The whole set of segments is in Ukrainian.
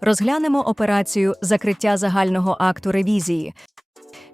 Розглянемо операцію закриття загального акту ревізії.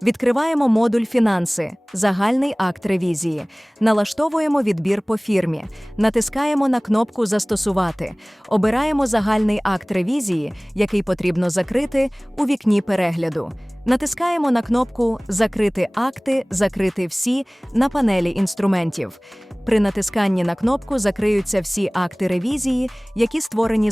Відкриваємо модуль Фінанси, загальний акт ревізії. Налаштовуємо відбір по фірмі. Натискаємо на кнопку Застосувати. Обираємо загальний акт ревізії, який потрібно закрити у вікні перегляду. Натискаємо на кнопку Закрити акти, закрити всі на панелі інструментів. При натисканні на кнопку закриються всі акти ревізії, які створені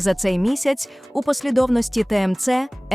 за цей місяць у послідовності ТМЦ,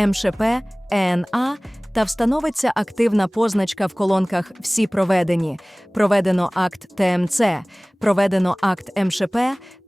МШП, ЕНА та встановиться активна позначка в колонках Всі проведені. Проведено акт ТМЦ, проведено акт МШП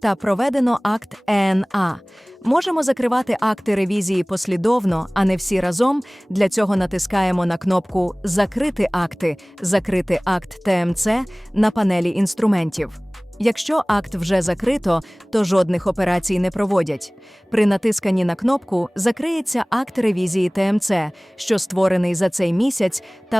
та проведено акт ЕНА. Можемо закривати акти ревізії послідовно, а не всі разом. Для цього натискаємо на кнопку Закрити акти, закрити акт ТМЦ на панелі інструментів. Якщо акт вже закрито, то жодних операцій не проводять. При натисканні на кнопку закриється акт ревізії ТМЦ, що створений за цей місяць, та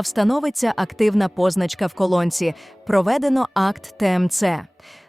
встановиться активна позначка в колонці Проведено акт ТМЦ.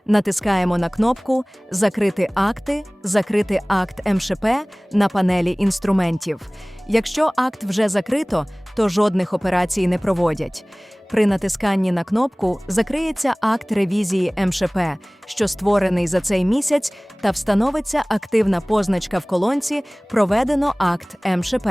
Натискаємо на кнопку Закрити акти, закрити акт МШП на панелі інструментів. Якщо акт вже закрито, то жодних операцій не проводять. При натисканні на кнопку закриється акт ревізії МШП, що створений за цей місяць, та встановиться активна позначка в колонці Проведено акт МШП.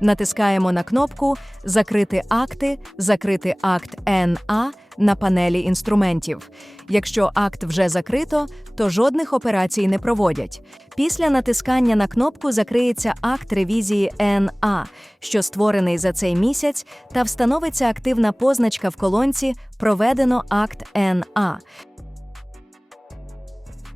Натискаємо на кнопку Закрити акти, закрити акт НА на панелі інструментів. Якщо акт вже закрито, то жодних операцій не проводять. Після натискання на кнопку закриється акт ревізії НА, що створений за цей місяць, та встановиться активна позначка в колонці Проведено акт НА.